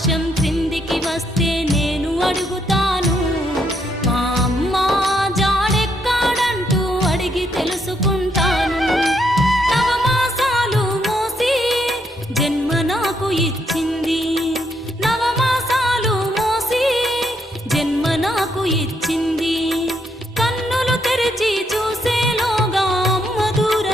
ఆకాశం క్రిందికి వస్తే నేను అడుగుతాను. మా అమ్మ జాడెక్కాడంటూ అడిగి తెలుసుకుంటాను. నవమాసాలు మోసి జన్మ నాకు ఇచ్చింది. నవమాసాలు మోసి జన్మ నాకు ఇచ్చింది.